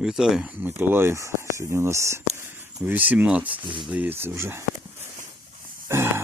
Вітаю, Миколаїв. Сьогодні у нас 18, здається, вже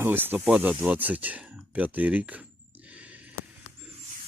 листопада 25 рік.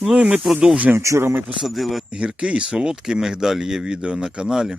Ну і ми продовжуємо. Вчора ми посадили гіркий і солодкий мигдаль, є відео на каналі.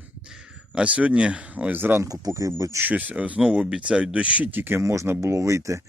А сьогодні, ось зранку, поки щось знову обіцяють дощі, тільки можна було вийти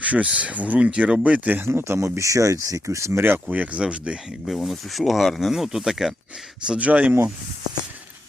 щось в ґрунті робити. Ну там обіцяють якусь мряку, як завжди. Якби воно пішло гарне. Ну то таке. Саджаємо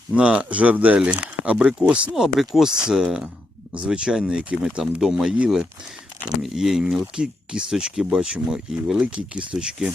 на жерделі абрикос. Ну, абрикос е, звичайний, який ми там вдома їли. Там є і мілкі кісточки, бачимо, і великі кісточки.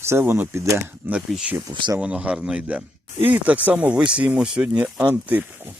Все воно піде на підщепу, все воно гарно йде. І так само висіємо сьогодні антипку.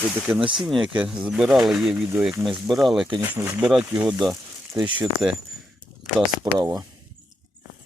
Це таке насіння, яке збирали, є відео, як ми збирали. Звісно, збирати його, да, те ще те, та справа.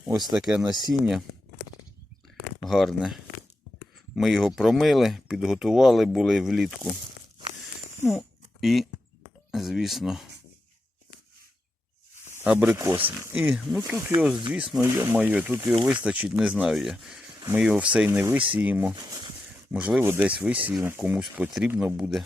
Ось таке насіння гарне. Ми його промили, підготували були влітку. Ну і, звісно, абрикоси. І ну тут його, звісно, йо-моє, тут його вистачить, не знаю я. Ми його все й не висіємо. Можливо, десь висіємо, комусь потрібно буде,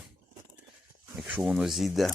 якщо воно зійде.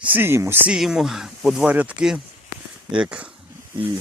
Сіємо, сіємо по два рядки, як і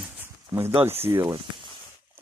мигдаль сіяли.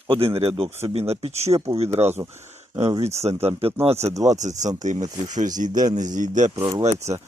Один рядок собі на підщепу відразу, е, відстань там 15-20 см, щось зійде, не зійде, прорветься,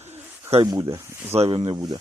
хай буде, зайвим не буде.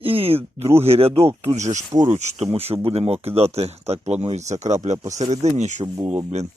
І другий рядок тут же ж поруч, тому що будемо кидати, так планується, крапля посередині, щоб було, блін.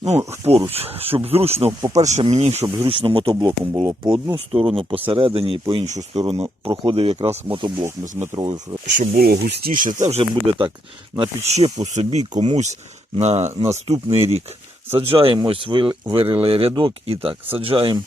Ну, поруч, щоб зручно, по-перше, мені, щоб зручно мотоблоком було по одну сторону, посередині і по іншу сторону проходив якраз мотоблок з метровою. Щоб було густіше, це вже буде так на підщепу собі комусь на наступний рік. Саджаємо, ось ви- вирили рядок і так, саджаємо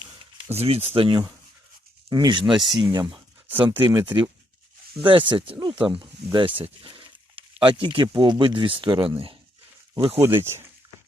з відстанню між насінням сантиметрів 10, ну там 10, а тільки по обидві сторони. Виходить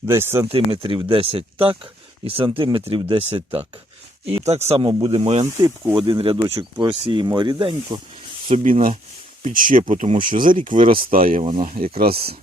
десь сантиметрів 10 так і сантиметрів 10 так. І так само будемо і антипку, один рядочок посіємо ріденько собі на підщепу, тому що за рік виростає вона якраз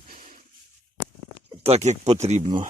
так, як потрібно.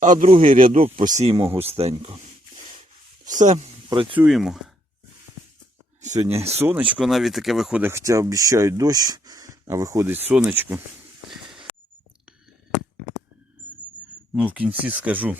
А другий рядок посіємо густенько. Все, працюємо. Сьогодні сонечко навіть таке виходить, хоча обіцяють дощ, а виходить сонечко. Ну, в кінці скажу,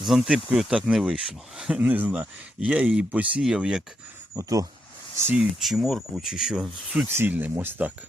з антипкою так не вийшло. Не знаю. Я її посіяв, як ото сіють чи моркву, чи що, суцільним, ось так.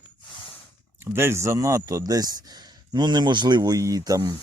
Десь занадто, десь, ну неможливо її там.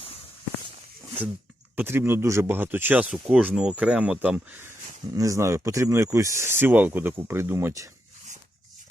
Це потрібно дуже багато часу, кожну окремо там, не знаю, потрібно якусь сівалку таку придумати,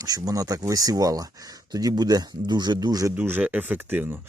щоб вона так висівала. Тоді буде дуже-дуже-дуже ефективно.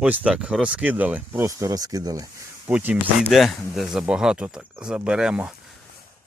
Ось так розкидали, просто розкидали. Потім зійде, де забагато, так заберемо,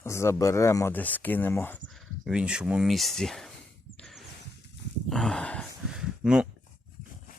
заберемо, десь кинемо в іншому місці. Ну,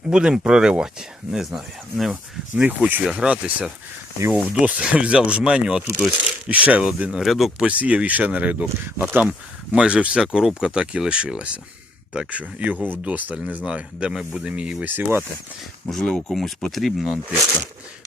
будемо проривати. Не знаю. Не, не хочу я гратися. Його вдос взяв жменю, а тут ось іще один рядок посіяв і ще не рядок. А там майже вся коробка так і лишилася. Так що його вдосталь, не знаю, де ми будемо її висівати. Можливо, комусь потрібно антипка.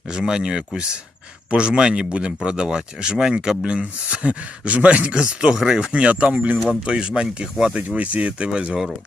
Жменю якусь по жмені будемо продавати. Жменька, блін, жменька 100 гривень, а там, блін, вам тої жменьки хватить висіяти весь город.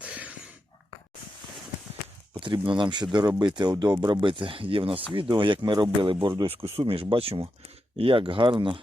Потрібно нам ще доробити, дообробити. Є в нас відео, як ми робили бордоську суміш. Бачимо, як гарно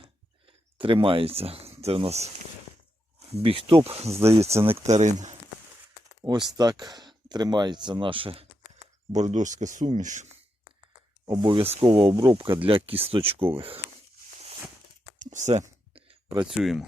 тримається. Це в нас бігтоп, здається, нектарин. Ось так тримається наша бордоська суміш. Обов'язкова обробка для кісточкових. Все, працюємо.